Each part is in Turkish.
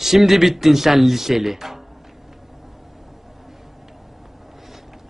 Şimdi bittin sen liseli.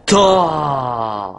Ta.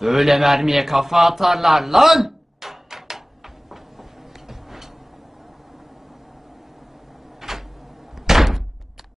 Böyle mermiye kafa atarlar lan.